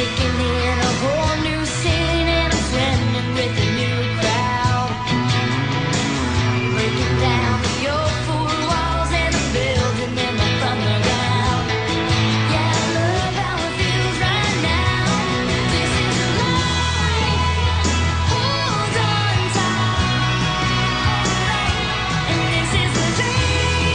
taking me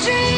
dream.